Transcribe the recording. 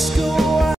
school.